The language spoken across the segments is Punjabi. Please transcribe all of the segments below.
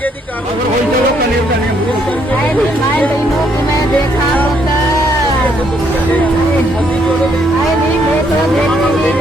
ਅੱਗੇ ਦੀ ਕਾਰਵਾਈ ਹੋਈ ਚਲੋ ਕਲੀਅਰ ਕਰਨੀ ਮੈਂ ਤੈਨੂੰ ਕਿ ਮੈਂ ਦੇਖਾ ਹੁੰਦਾ ਆਏ ਨਹੀਂ ਮੈਂ ਤਾਂ ਦੇਖੀ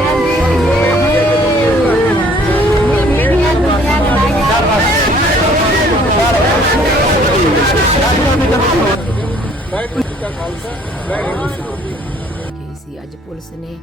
ਰਹਿੰਦੀ ਸੀ? ਅੱਜ ਪੁਲਿਸ ਨੇ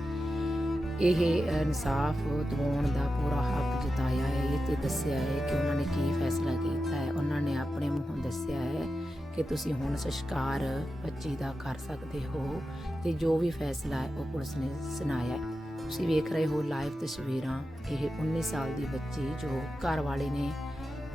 ਇਹ ਇਨਸਾਫ ਦਿਵਾਉਣ ਦਾ ਪੂਰਾ ਹੱਕ ਜਤਾਇਆ ਹੈ ਇਹ ਤੇ ਦੱਸਿਆ ਹੈ ਕਿ ਉਹਨਾਂ ਨੇ ਕੀ ਫੈਸਲਾ ਕੀਤਾ ਹੈ। ਉਹਨਾਂ ਨੇ ਆਪਣੇ ਮੂੰਹੋਂ ਦੱਸਿਆ ਹੈ ਕਿ ਤੁਸੀਂ ਹੁਣ ਸੰਸਕਾਰ ਬੱਚੀ ਦਾ ਕਰ ਸਕਦੇ ਹੋ ਤੇ ਜੋ ਵੀ ਫੈਸਲਾ ਹੈ ਉਹ ਪੁਲਿਸ ਨੇ ਸੁਣਾਇਆ ਹੈ। ਤੁਸੀਂ ਵੇਖ ਰਹੇ ਹੋ ਲਾਈਵ ਤਸਵੀਰਾਂ। ਇਹ 19 ਸਾਲ ਦੀ ਬੱਚੀ ਜੋ ਘਰ ਵਾਲੇ ਨੇ,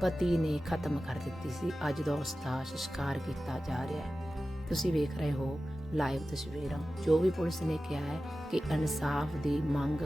ਪਤੀ ਨੇ ਖਤਮ ਕਰ ਦਿੱਤੀ ਸੀ। ਅੱਜ ਦਾ ਉਸ ਦਾ ਸੰਸਕਾਰ ਕੀਤਾ ਜਾ ਰਿਹਾ ਹੈ। ਤੁਸੀਂ ਵੇਖ ਰਹੇ ਹੋ ਲਾਈਵ ਤਸਵੀਰਾਂ। ਜੋ ਵੀ ਪੁਲਿਸ ਨੇ ਕਿਹਾ ਹੈ ਕਿ ਇਨਸਾਫ ਦੀ ਮੰਗ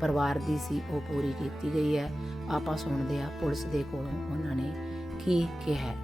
ਪਰਿਵਾਰ ਦੀ ਸੀ, ਉਹ ਪੂਰੀ ਕੀਤੀ ਗਈ ਹੈ। ਆਪਾਂ ਸੁਣਦੇ ਆ ਪੁਲਿਸ ਦੇ ਕੋਲੋਂ ਉਹਨਾਂ ਨੇ ਕੀ ਕਿਹਾ ਹੈ।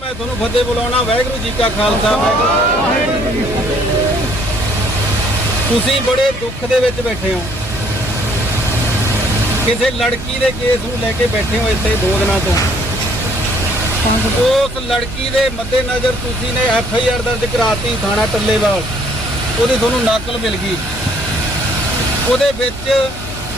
ਮੈਂ ਤੁਹਾਨੂੰ ਫਤਿਹ ਬੁਲਾਉਣਾ, ਵਾਹਿਗੁਰੂ ਜੀ ਕਾ ਖਾਲਸਾ ਤੁਸੀਂ ਬੜੇ ਦੁੱਖ ਦੇ ਵਿੱਚ ਬੈਠੇ ਹੋ। ਕਿਸੇ ਲੜਕੀ ਦੇ ਕੇਸ ਨੂੰ ਲੈ ਕੇ ਬੈਠੇ ਹੋ ਇੱਥੇ ਦੋ ਦਿਨਾਂ ਤੋਂ। ਉਸ ਲੜਕੀ ਦੇ ਮੱਦੇਨਜ਼ਰ ਤੁਸੀਂ ਨੇ ਐਫ ਆਈ ਆਰ ਦਰਜ ਕਰਾਤੀ, ਥਾਣਾ ਟੱਲੇਵਾਲ ਉਹਦੀ ਤੁਹਾਨੂੰ ਨਕਲ ਮਿਲ ਗਈ। ਉਹਦੇ ਵਿੱਚ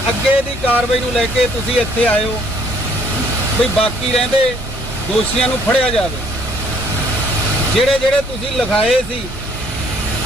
ਅੱਗੇ ਦੀ ਕਾਰਵਾਈ ਨੂੰ ਲੈ ਕੇ ਤੁਸੀਂ ਇੱਥੇ ਆਏ ਹੋ ਵੀ ਬਾਕੀ ਰਹਿੰਦੇ, ਦੋਸ਼ੀਆਂ ਨੂੰ ਫੜਿਆ ਜਾਵੇ। ਜਿਹੜੇ ਜਿਹੜੇ ਤੁਸੀਂ ਲਿਖਾਏ ਸੀ,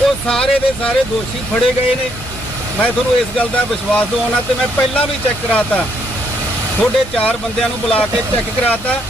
ਉਹ ਸਾਰੇ ਦੇ ਸਾਰੇ ਦੋਸ਼ੀ ਫੜੇ ਗਏ ਨੇ। ਮੈਂ ਤੁਹਾਨੂੰ ਇਸ ਗੱਲ ਦਾ ਵਿਸ਼ਵਾਸ ਦਿਵਾਉਣਾ ਤੇ ਮੈਂ ਪਹਿਲਾਂ ਵੀ ਚੈੱਕ ਕਰਾਤਾ। ਤੁਹਾਡੇ ਚਾਰ ਬੰਦਿਆਂ ਨੂੰ ਬੁਲਾ ਕੇ ਚੈੱਕ ਕਰਾਤਾ।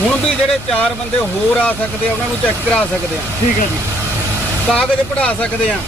ਹੁਣ ਵੀ ਜਿਹੜੇ ਚਾਰ ਬੰਦੇ ਹੋਰ ਆ ਸਕਦੇ ਆ ਉਹਨਾਂ ਨੂੰ ਚੈੱਕ ਕਰਾ ਸਕਦੇ ਆ। ਠੀਕ ਹੈ ਜੀ। ਕਾਗਜ਼ ਪੜਾ ਸਕਦੇ ਆ।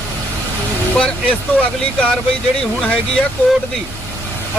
ਪਰ ਇਸ ਤੋਂ ਅਗਲੀ ਕਾਰਵਾਈ ਜਿਹੜੀ ਹੁਣ ਹੈਗੀ ਆ ਕੋਰਟ ਦੀ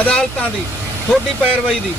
ਅਦਾਲਤਾਂ ਦੀ ਤੁਹਾਡੀ ਪੈਰਵਾਈ ਦੀ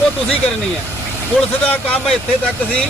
ਉਹ ਤੁਸੀਂ ਕਰਨੀ ਹੈ। ਪੁਲਿਸ ਦਾ ਕੰਮ ਇੱਥੇ ਤੱਕ ਸੀ।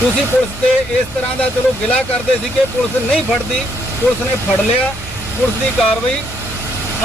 ਤੁਸੀਂ ਪੁਲਿਸ ਤੇ ਇਸ ਤਰ੍ਹਾਂ ਦਾ ਚਲੋ ਗਿਲਾ ਕਰਦੇ ਸੀ ਕਿ ਪੁਲਿਸ ਨਹੀਂ ਫੜਦੀ ਪੁਲਿਸ ਨੇ ਫੜ ਲਿਆ। ਪੁਲਿਸ ਦੀ ਕਾਰਵਾਈ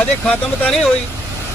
ਅਜੇ ਖਤਮ ਤਾਂ ਨਹੀਂ ਹੋਈ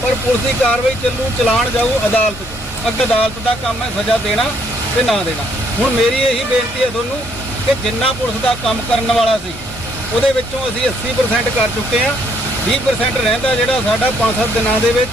ਪਰ ਪੁਲਿਸ ਦੀ ਕਾਰਵਾਈ ਚੱਲੂ ਚਲਾਨ ਜਾਊ ਅਦਾਲਤ 'ਚ। ਅੱਗੇ ਅਦਾਲਤ ਦਾ ਕੰਮ ਹੈ, ਸਜ਼ਾ ਦੇਣਾ ਤੇ ਨਾ ਦੇਣਾ। ਹੁਣ ਮੇਰੀ ਇਹੀ ਬੇਨਤੀ ਹੈ ਤੁਹਾਨੂੰ ਕਿ ਜਿੰਨਾ ਪੁਲਿਸ ਦਾ ਕੰਮ ਕਰਨ ਵਾਲਾ ਸੀ, ਉਹਦੇ ਵਿੱਚੋਂ ਅਸੀਂ 80% ਕਰ ਚੁੱਕੇ ਹਾਂ। 20% ਰਹਿੰਦਾ ਜਿਹੜਾ ਸਾਡਾ 5-7 ਦਿਨਾਂ ਦੇ ਵਿੱਚ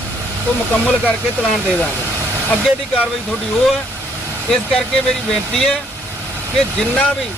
ਉਹ ਮੁਕੰਮਲ ਕਰਕੇ ਚਲਾਨ ਦੇ ਦਾਂਗੇ। ਅੱਗੇ ਦੀ ਕਾਰਵਾਈ ਤੁਹਾਡੀ ਉਹ ਹੈ। ਇਸ ਕਰਕੇ ਮੇਰੀ ਬੇਨਤੀ ਹੈ ਕਿ ਜਿੰਨਾ ਵੀ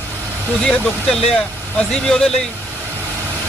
ਤੁਸੀਂ ਇਹ ਦੁੱਖ ਚੱਲਿਆ, ਅਸੀਂ ਵੀ ਉਹਦੇ ਲਈ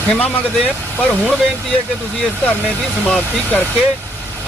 ਖਿਮਾ ਮੰਗਦੇ ਆ ਪਰ ਹੁਣ ਬੇਨਤੀ ਹੈ ਕਿ ਤੁਸੀਂ ਇਸ ਧਰਨੇ ਦੀ ਸਮਾਪਤੀ ਕਰਕੇ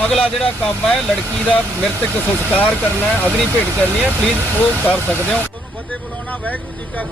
ਅਗਲਾ ਜਿਹੜਾ ਕੰਮ ਹੈ, ਲੜਕੀ ਦਾ ਮ੍ਰਿਤਕ ਸੰਸਕਾਰ ਕਰਨਾ ਹੈ, ਅਗਨੀ ਭੇਟ ਕਰਨੀ ਹੈ ਪਲੀਜ਼ ਉਹ ਕਰ ਸਕਦੇ ਹੋ। ਤੁਹਾਨੂੰ ਫਤਿਹ ਬੁਲਾਉਣਾ, ਵਾਹਿਗੁਰੂ ਜੀ ਕਾ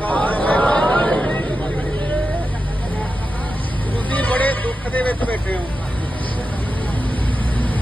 ਤੁਸੀਂ ਬੜੇ ਦੁੱਖ ਦੇ ਵਿੱਚ ਬੈਠੇ ਹੋ।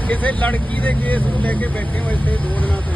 ਕਿਸੇ ਲੜਕੀ ਦੇ ਕੇਸ ਨੂੰ ਲੈ ਕੇ ਬੈਠੇ ਹੋ ਇੱਥੇ ਦੋ ਦਿਨਾਂ ਤੋਂ।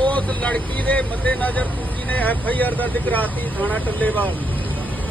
ਉਸ ਲੜਕੀ ਦੇ ਮੱਦੇ ਨਜ਼ਰ ਤੁਸੀਂ ਨੇ ਐਫ ਆਈ ਆਰ ਦਰਜ ਕਰਾਤੀ ਥਾਣਾ ਟੱਲੇਵਾਲ।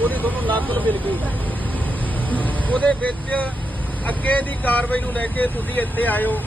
ਉਹਦੀ ਤੁਹਾਨੂੰ ਨਕਲ ਮਿਲ ਗਈ। ਉਹਦੇ ਵਿੱਚ ਅੱਗੇ ਦੀ ਕਾਰਵਾਈ ਨੂੰ ਲੈ ਕੇ ਤੁਸੀਂ ਇੱਥੇ ਆਇਓ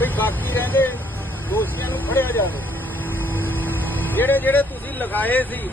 ਵੀ ਬਾਕੀ ਰਹਿੰਦੇ ਦੋਸ਼ੀਆਂ ਨੂੰ ਫੜਿਆ ਜਾਵੇ। ਜਿਹੜੇ ਜਿਹੜੇ ਤੁਸੀਂ ਲਗਾਏ ਸੀ,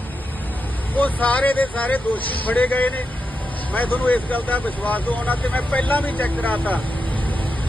ਉਹ ਸਾਰੇ ਦੇ ਸਾਰੇ ਦੋਸ਼ੀ ਫੜੇ ਗਏ ਨੇ। ਮੈਂ ਤੁਹਾਨੂੰ ਇਸ ਗੱਲ ਦਾ ਵਿਸ਼ਵਾਸ ਦਿਵਾਉਣਾ ਤੇ ਮੈਂ ਪਹਿਲਾਂ ਵੀ ਚੈੱਕ ਕਰਾਤਾ।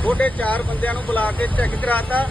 ਤੁਹਾਡੇ ਚਾਰ ਬੰਦਿਆਂ ਨੂੰ ਬੁਲਾ ਕੇ ਚੈੱਕ ਕਰਾਤਾ।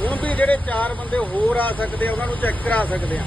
ਹੁਣ ਵੀ ਜਿਹੜੇ ਚਾਰ ਬੰਦੇ ਹੋਰ ਆ ਸਕਦੇ ਆ, ਉਹਨਾਂ ਨੂੰ ਚੈੱਕ ਕਰਾ ਸਕਦੇ ਆ।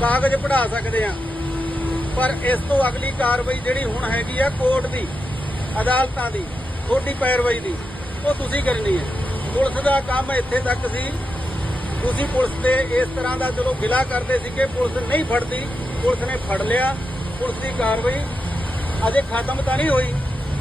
ਕਾਗਜ਼ ਪੜਾ ਸਕਦੇ ਆ। ਪਰ ਇਸ ਤੋਂ ਅਗਲੀ ਕਾਰਵਾਈ ਜਿਹੜੀ ਹੁਣ ਹੈਗੀ ਆ, ਕੋਰਟ ਦੀ ਅਦਾਲਤਾਂ ਦੀ, ਤੁਹਾਡੀ ਪੈਰਵਾਈ ਦੀ, ਉਹ ਤੁਸੀਂ ਕਰਨੀ ਹੈ। ਪੁਲਿਸ ਦਾ ਕੰਮ ਇੱਥੇ ਤੱਕ ਸੀ। ਤੁਸੀਂ ਪੁਲਿਸ ਤੇ ਇਸ ਤਰ੍ਹਾਂ ਦਾ ਜਦੋਂ ਗਿਲਾ ਕਰਦੇ ਸੀ ਕਿ ਪੁਲਿਸ ਨਹੀਂ ਫੜਦੀ, ਪੁਲਿਸ ਨੇ ਫੜ ਲਿਆ, ਪੁਲਿਸ ਦੀ ਕਾਰਵਾਈ ਅਜੇ ਖਤਮ ਤਾਂ ਨਹੀਂ ਹੋਈ,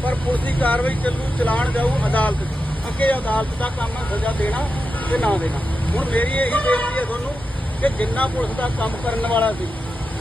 ਪਰ ਪੁਲਿਸ ਦੀ ਕਾਰਵਾਈ ਚੱਲੂ ਚਲਾਨ ਜਾਊ ਅਦਾਲਤ ਅੱਗੇ ਅਦਾਲਤ ਦਾ ਕੰਮ ਹੈ ਸਜ਼ਾ ਦੇਣਾ ਤੇ ਨਾ ਦੇਣਾ। ਹੁਣ ਮੇਰੀ ਇਹੀ ਬੇਨਤੀ ਹੈ ਤੁਹਾਨੂੰ ਕਿ ਜਿੰਨਾ ਪੁਲਿਸ ਦਾ ਕੰਮ ਕਰਨ ਵਾਲਾ ਸੀ,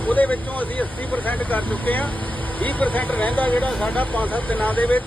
ਉਹਦੇ ਵਿੱਚੋਂ ਅਸੀਂ 80% ਕਰ ਚੁੱਕੇ ਹਾਂ। 20% ਰਹਿੰਦਾ ਜਿਹੜਾ ਸਾਡਾ 5-7 ਦਿਨਾਂ ਦੇ ਵਿੱਚ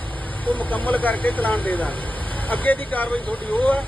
ਉਹ ਮੁਕੰਮਲ ਕਰਕੇ ਚਲਾਨ ਦੇ ਦਾਂਗੇ। ਅੱਗੇ ਦੀ ਕਾਰਵਾਈ ਤੁਹਾਡੀ ਉਹ ਹੈ।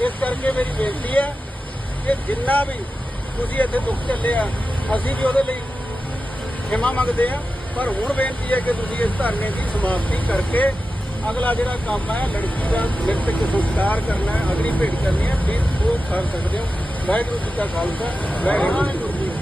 ਇਸ ਕਰਕੇ ਮੇਰੀ ਬੇਨਤੀ ਹੈ ਕਿ ਜਿੰਨਾ ਵੀ ਤੁਸੀਂ ਇੱਥੇ ਦੁੱਖ ਚੱਲਿਆ ਅਸੀਂ ਵੀ ਉਹਦੇ ਲਈ ਖਿਮਾ ਮੰਗਦੇ ਆ। ਪਰ ਹੁਣ ਬੇਨਤੀ ਹੈ ਕਿ ਤੁਸੀਂ ਇਸ ਧਰਨੇ ਦੀ ਸਮਾਪਤੀ ਕਰਕੇ ਅਗਲਾ ਜਿਹੜਾ ਕੰਮ ਹੈ, ਲੜਕੀ ਦਾ ਮ੍ਰਿਤਕ ਸੰਸਕਾਰ ਕਰਨਾ ਹੈ, ਅਗਲੀ ਭੇਟ ਕਰਨੀ ਹੈ ਪਲੀਜ਼ ਉਹ ਕਰ ਸਕਦੇ ਹੋ। ਵਾਹਿਗੁਰੂ ਜੀ ਕਾ ਖਾਲਸਾ, ਵਾਹਿਗੁਰੂ ਜੀ ਕੀ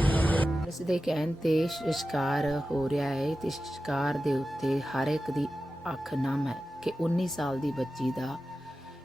ਫਤਿਹ ਇਸ ਦੇ ਕਹਿਣ ਤੇ ਸੰਸਕਾਰ ਹੋ ਰਿਹਾ ਹੈ ਤੇ ਸ਼ਿਕਾਰ ਦੇ ਉੱਤੇ ਹਰ ਇੱਕ ਦੀ ਅੱਖ ਨਮ ਹੈ ਕਿ 19 ਸਾਲ ਦੀ ਬੱਚੀ ਦਾ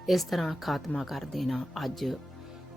ਇਸ ਤਰ੍ਹਾਂ ਖਾਤਮਾ ਕਰ ਦੇਣਾ ਅੱਜ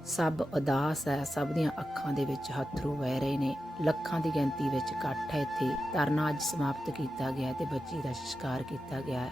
ਸਭ ਉਦਾਸ ਹੈ, ਸਭ ਦੀਆਂ ਅੱਖਾਂ ਦੇ ਵਿੱਚ ਹੱਥਰੂ ਵਹਿ ਰਹੇ ਨੇ, ਲੱਖਾਂ ਦੀ ਗਿਣਤੀ ਵਿੱਚ ਇਕੱਠ ਹੈ ਇੱਥੇ, ਧਰਨਾ ਅੱਜ ਸਮਾਪਤ ਕੀਤਾ ਗਿਆ ਹੈ ਤੇ ਬੱਚੀ ਦਾ ਸ਼ਿਕਾਰ ਕੀਤਾ ਗਿਆ ਹੈ।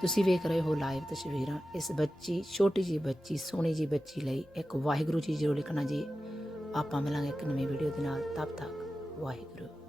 ਤੁਸੀਂ ਵੇਖ ਰਹੇ ਹੋ ਲਾਈਵ ਤਸਵੀਰਾਂ, ਇਸ ਬੱਚੀ, ਛੋਟੀ ਜੀ ਬੱਚੀ, ਸੋਹਣੀ ਜੀ ਬੱਚੀ ਲਈ ਇੱਕ ਵਾਹਿਗੁਰੂ ਜੀ ਜ਼ਰੂਰ ਲਿਖਣਾ ਜੀ। ਆਪਾਂ ਮਿਲਾਂਗੇ ਇੱਕ ਨਵੀਂ ਵੀਡੀਓ ਦੇ ਨਾਲ, ਤਬ ਤੱਕ। ਵਾਹਿਗੁਰੂ